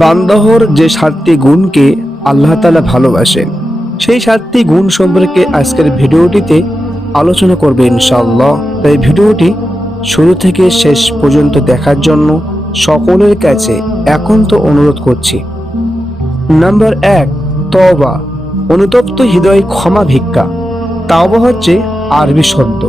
বান্দাহর যে সাতটি গুণকে আল্লাহ তালা ভালোবাসেন, সেই সাতটি গুণ সম্পর্কে আজকের ভিডিওটিতে আলোচনা করবে ইনশাআল্লাহ। তাই ভিডিওটি শুরু থেকে শেষ পর্যন্ত দেখার জন্য সকলের কাছে এখন তো অনুরোধ করছি। নাম্বার এক, তওবা, অনুতপ্ত হৃদয় ক্ষমা ভিক্ষা। তাওবা হচ্ছে আরবি শব্দ।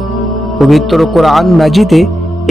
পবিত্র কোরআন মাজিদে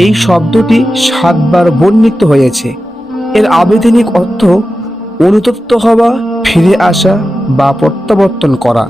এই শব্দটি সাতবার বর্ণিত হয়েছে। এর আবেদনিক অর্থ অনুতপ্ত হওয়া, ফিরে আসা বা প্রত্যাবর্তন করা।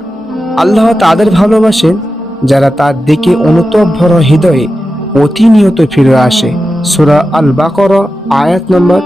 আল্লাহ তাদের ভালোবাসেন, যারা তার দিকে অনুতপ ভরা হৃদয়ে প্রতিনিয়ত ফিরে আসে। সুরা আল বাকর আয়াত নম্বর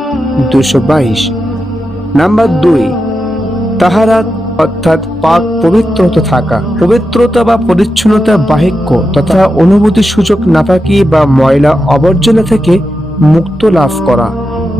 দুশো বাইশ। নাম্বার দুই তাহারাত অর্থাৎ পাক পবিত্রতা থাকা। পবিত্রতা বা পরিচ্ছন্নতা বাহিক্য তথা অনুভূতি সূচক না নাপাকি বা ময়লা আবর্জনা থেকে মুক্ত লাভ করা।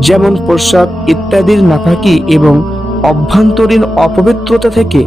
যেমন প্রস্রাব ইত্যাদির নাপাকি এবং অভ্যন্তরীণ অপবিত্রতা থেকে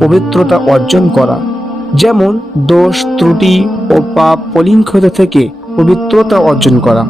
পবিত্রতা অর্জন করা। যেমন দোষ, ত্রুটি ও পাপ পলিঙ্গতা থেকে পবিত্রতা অর্জন করা।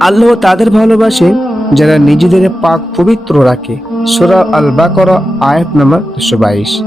আল্লাহ তাদের ভালোবাসে যারা নিজেদের পাক পবিত্র রাখে। সোরা আল বাকরা আয়াত নাম্বার দুশো বাইশ।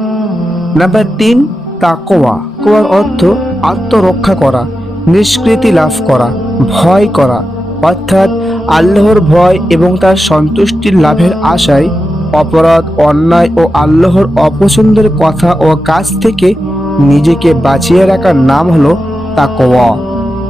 নাম্বার তিন তাকোয়া কোয়ার অর্থ আত্মরক্ষা করা, নিষ্কৃতি লাভ করা, ভয় করা। অর্থাৎ আল্লাহর ভয় এবং তার সন্তুষ্টির লাভের আশায় অপরাধ, অন্যায় ও আল্লাহর অপছন্দের কথা ও কাজ থেকে নিজেকে বাঁচিয়ে রাখার নাম হলো তাকোয়া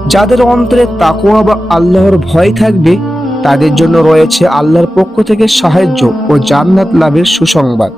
যাদের অন্তরে তাকোয়া বা আল্লাহর ভয় থাকবে, তাদের জন্য রয়েছে আল্লাহর পক্ষ থেকে সাহায্য ও জান্নাত লাভের সুসংবাদ।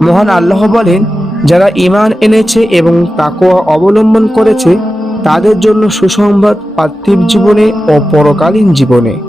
মহান আল্লাহ বলেন, যারা ইমান এনেছে এবং তাকোয়া অবলম্বন করেছে, তাদের জন্য সুসংবাদ পার্থিব জীবনে ও পরকালীন জীবনে।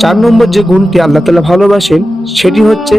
চার নম্বর যে গুণটি আল্লাহ তালা ভালোবাসেন, সেটি হচ্ছে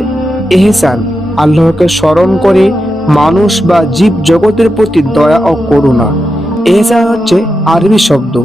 এহসান আল্লাহকে স্মরণ করে মানুষ বা জীব জগতের প্রতি দয়া ও করুণা। এহসান হচ্ছে আরবি শব্দ,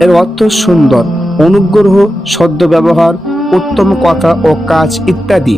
এর অর্থ সুন্দর, অনুগ্রহ, সদ্য ব্যবহার, উত্তম কথা ও কাজ ইত্যাদি।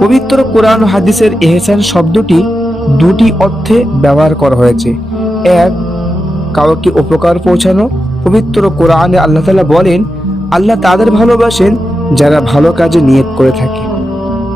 পবিত্র কোরআন হাদিসের এহসান শব্দটি দুটি অর্থে ব্যবহার করা হয়েছে। এক, কাউকে উপকার পৌঁছানো, পবিত্র কোরআনে আল্লাহ তালা বলেন আল্লাহ তাদের ভালোবাসেন যারা ভালো কাজে নিয়ত করে থাকে।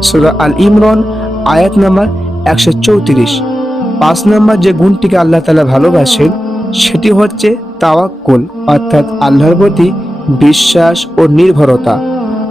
সুরা আল ইমরান, আয়াত নাম্বার একশো চৌত্রিশ। পাঁচ নাম্বার যে গুণটিকে আল্লাহ তালা ভালোবাসেন, সেটি হচ্ছে তাওয়াক্কুল, অর্থাৎ আল্লাহর প্রতি বিশ্বাস ও নির্ভরতা।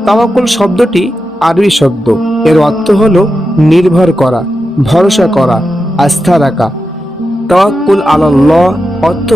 তাওয়াক্কুল শব্দটি আরবি শব্দ। এর অর্থ হলো নির্ভর করা, ভরসা করা, আস্থা রাখা। তাওয়াক্কুল আল্লাহ অর্থ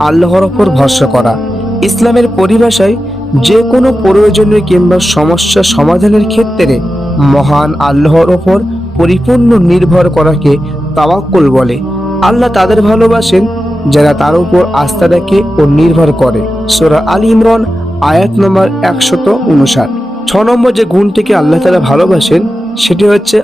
আল্লাহর ওপর ভরসা করা। ইসলামের পরিভাষায় যে কোনো প্রয়োজনীয় কিংবা সমস্যা সমাধানের ক্ষেত্রে মহান আল্লাহর ওপর পরিপূর্ণ নির্ভর করাকে তাওয়াক্কুল বলে। আল্লাহ তাদের ভালোবাসেন, যারা তার উপর আস্থা রাখে ও নির্ভর করে। সোরা আল ইমরান, আয়াত নম্বর একশত উনষাট। ছ নম্বর যে গুণটিকে আল্লাহ তারা ভালোবাসেন, সেটি হচ্ছে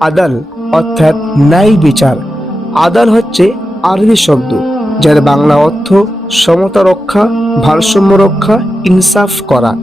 আদাল, অর্থাৎ ন্যায় বিচার। আদাল হচ্ছে আরবি শব্দ, যার বাংলা অর্থ সমতা রক্ষা, ভারসাম্য রক্ষা, ইনসাফ করা।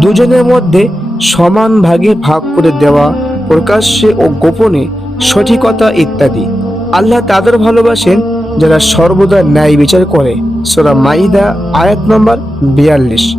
দুজনের মধ্যে সমান ভাগে ভাগ করে দেওয়া, প্রকাশ্যে ও গোপনে সঠিকতা ইত্যাদি। আল্লাহ তাদের ভালোবাসেন, যারা সর্বদা ন্যায় বিচার করে। সোরা মাইদা, আয়াত নম্বর বিয়াল্লিশ।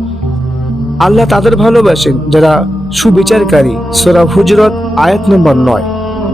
আল্লাহ তাদের ভালোবাসেন, যারা সুবিচারকারী। সোরা হুজরত, আয়াত নম্বর নয়।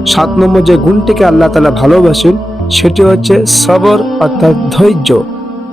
সাত নম্বর যে গুণটিকে আল্লাহ তালা ভালোবাসেন, সেটি হচ্ছে সবর অর্থাৎ ধৈর্য।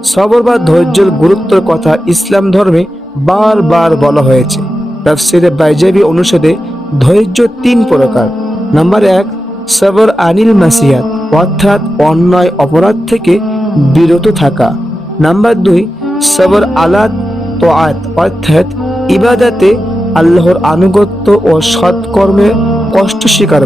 সবর বা ধৈর্যের গুরুত্বের কথা ইসলাম ধর্মে বারবার বলা হয়েছে। তাফসিরে বাইজাবি অনুসারে ধৈর্য তিন প্রকার। নাম্বার এক, সবর আনিল মাসিয়াত, অর্থাৎ অন্যায় অপরাধ থেকে বিরত থাকা। নাম্বার দুই, সবর আলাত তোয়াত, অর্থাৎ ইবাদাতে আল্লাহর আনুগত্য ও সৎকর্মে কষ্ট স্বীকার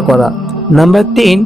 করা। নাম্বার তিন,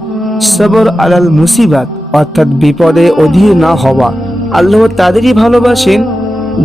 সবর আলাল মুসিবাত, অর্থাৎ বিপদে অধীর না হওয়া। আল্লাহ তাদেরই ভালোবাসেন,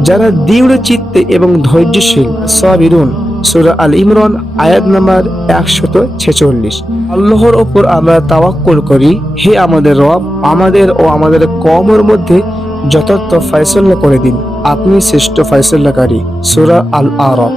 যারা দৃঢ় চিত্তে এবং ধৈর্যশীল। সাবিরুন, সুরা আল ইমরান, আয়াত নাম্বার একশত ছেচল্লিশ। আল্লাহর ওপর আমরা তাওয়াক্কুল করি, হে আমাদের রব, আমাদের ও আমাদের কমর মধ্যে যথার্থ ফয়সল্লা করে দিন। আপনি শ্রেষ্ঠ ফয়সল্লাকারী সুরা আল আরব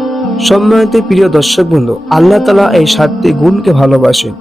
সম্মানিত প্রিয় দর্শক বন্ধু, আল্লাহ তালা এই সাতটি গুণকে ভালোবাসেন।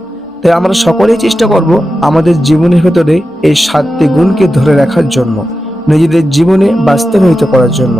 তাই আমরা সকলেই চেষ্টা করব আমাদের জীবনের ভেতরে এই সাতটি গুণকে ধরে রাখার জন্য, নিজেদের জীবনে বাস্তবায়িত করার জন্য।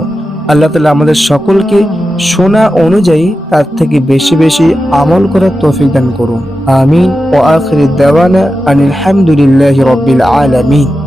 আল্লাহ তালা আমাদের সকলকে শোনা অনুযায়ী তার থেকে বেশি বেশি আমল করার তৌফিক দান করুন। আমিন। ও আখির দেওয়ানা আনিল হামদুলিল্লাহ রব্বিল আলামিন।